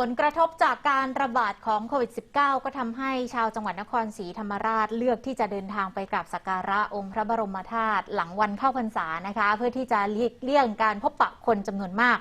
ผลกระทบจากการระบาดของโควิด -19 ก็ทำให้ชาวจังหวัดนครศรีธรรมราชเลือกที่จะเดินทางไปกราบสักการะองค์พระบรมธาตุหลังวันเข้าพรรษานะคะ เพื่อที่จะเลี่ยงการพบปะคนจำนวนมาก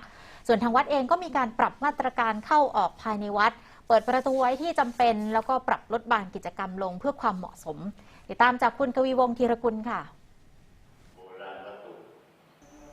ส่วนทางวัดเองก็มีการปรับมาตรการเข้าออกภายในวัด เปิดประตูไว้ที่จำเป็น แล้วก็ปรับลดบานกิจกรรมลงเพื่อความเหมาะสมติดตามจากคุณกวีวงศ์ธีรกุลค่ะ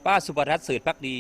ป้าสุภรัตน์สืบพักดี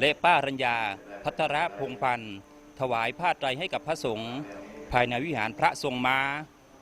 และป้ารัญญา พัทระพงพันธ์ ถวายผ้าไตรให้กับพระสงฆ์ภายในวิหารพระทรงม้า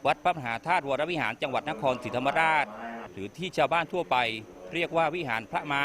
วัดพระมหาธาตุวรวิหารจังหวัดนครศรีธรรมราช หรือที่ชาวบ้านทั่วไป เรียกว่าวิหารพระม้า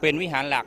เป็นวิหารหลัก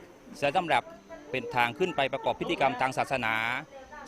สำหรับเป็นทางขึ้นไปประกอบพิธีกรรมทางศาสนา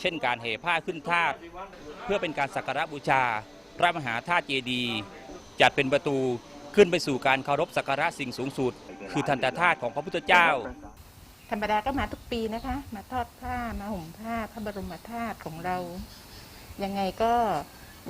เช่นการเหผ้าขึ้นธาตุเพื่อเป็นการสักการะบูชา พระมหาธาตุเจดีย์จัดเป็นประตูขึ้นไปสู่การเคารพสักการะสิ่งสูงสุด คือทันตธาตุของพระพุทธเจ้า ธรรมดาก็มาทุกปีนะคะ มาทอดผ้ามาห่มผ้าพระบรมธาตุของเรา ยังไงก็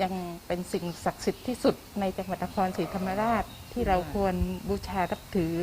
ยังเป็นสิ่งศักดิ์สิทธิ์ที่สุดในจังหวัดนครศรีธรรมราชที่เราควรบูชานับถือ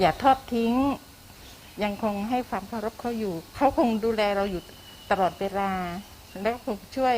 อย่าทอดทิ้ง ยังคงให้ความเคารพเขาอยู่ เขาคงดูแลเราอยู่ตลอดเวลา และคงช่วย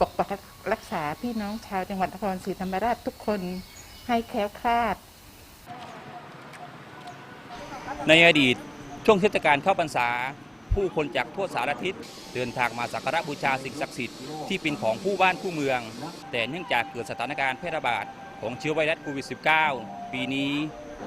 ปกปักรักษาพี่น้องชาวจังหวัดนครศรีธรรมราชทุกคนให้แคล้วคลาด ในอดีต ช่วงเทศกาลเข้าพรรษา ผู้คนจากทั่วสารทิศเดินทางมาสักการะบูชาสิ่งศักดิ์สิทธิ์ที่เป็นของผู้บ้านผู้เมือง แต่เนื่องจากเกิดสถานการณ์แพร่ระบาดของเชื้อไวรัสโควิด -19 ปีนี้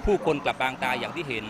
ผู้คนกลับบางตาอย่างที่เห็น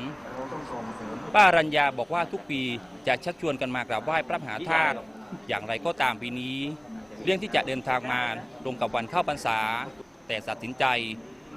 ป้ารัญญาบอกว่าทุกปีจะชักชวนกันมากราบไหว้พระมหาธาตุอย่างไรก็ตามปีนี้ เรื่องที่จะเดินทางมาตรงกับวันเข้าพรรษา แต่ตัดสินใจ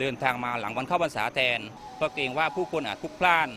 เดินทางมาหลังวันเข้าพรรษาแทนเพราะเกรงว่าผู้คนอาจพลุกพล่าน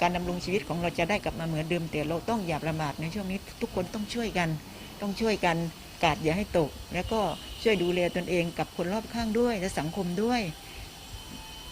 การดำรงชีวิตของเราจะได้กลับมาเหมือนเดิมแต่เราต้องอย่าประมาทในช่วงนี้ทุกคนต้องช่วยกัน ต้องช่วยกันกาดอย่าให้ตก แล้วก็ช่วยดูแลตนเองกับคนรอบข้างด้วยและสังคมด้วย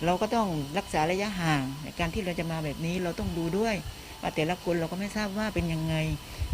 เราก็ต้องรักษาระยะห่างในการที่เราจะมาแบบนี้เราต้องดูด้วยว่าแต่ละคนเราก็ไม่ทราบว่าเป็นยังไง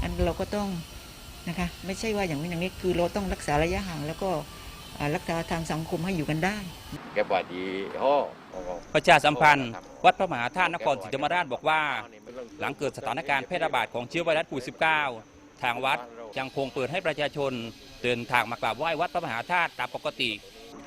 อันเราก็ต้องนะคะไม่ใช่ว่าอย่างนี้อย่างนี้คือเราต้องรักษาระยะห่างแล้วก็ รักษาทางสังคมให้อยู่กันได้ แกบ่อยดีโอ้ประชาสัมพันธ์ วัดพระมหาธาตุนครศรีธรรมราชบอกว่า หลังเกิดสถานการณ์แพร่ระบาดของเชื้อไวรัสโควิด -19 ทางวัดยังคงเปิดให้ประชาชน เดินทางมากราบไหว้วัดพระมหาธาตุตามปกติ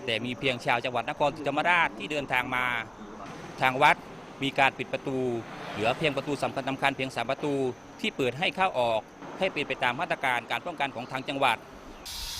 แต่มีเพียงชาวจังหวัดนครศรีธรรมราชที่เดินทางมา ทางวัดมีการปิดประตู เหลือเพียงประตูสำคัญสำคัญเพียงสามประตูที่เปิดให้เข้าออกให้เป็นไปตามมาตรการการป้องกันของทางจังหวัด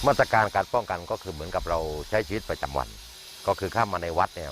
มาตรการการป้องกันก็คือเหมือนกับเราใช้ชีวิตประจำวัน ก็คือเข้ามาในวัดเนี่ย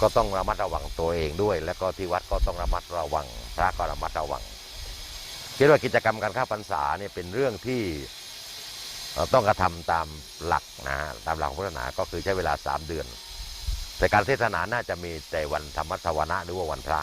ก็ต้องระมัดระวังตัวเองด้วย แล้วก็ที่วัดก็ต้องระมัดระวังพระก็ระมัดระวังคิดว่ากิจกรรมการข้าพรรษาเนี่ยเป็นเรื่องที่ต้องกระทำตามหลักนะฮะตามหลักพุทธศาสนาก็คือใช้เวลาสามเดือน แต่การเทศนาน่าจะมีแต่วันธรรมสวนะหรือว่าวันพระ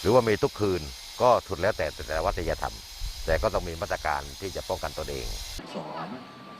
หรือว่ามีทุกคืนก็สุดแล้วแต่แต่วัดจะทำ แต่ก็ต้องมีมาตรการที่จะป้องกันตนเองสอน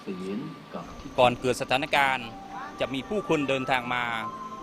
ศีลกับที่ก่อนเกิดสถานการณ์จะมีผู้คนเดินทางมา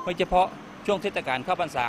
ไม่เฉพาะช่วงเทศกาลเข้าพรรษา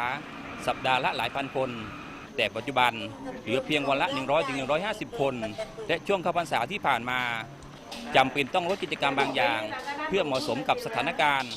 สัปดาห์ละหลายพันคน แต่ปัจจุบันเหลือเพียงวันละ 100ถึง150 คน และช่วงเข้าพรรษาที่ผ่านมาจำเป็นต้องลดกิจกรรมบางอย่าง เพื่อเหมาะสมกับสถานการณ์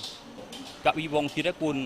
กวีวงศ์ธีรกุล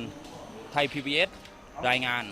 ไทย PBS รายงาน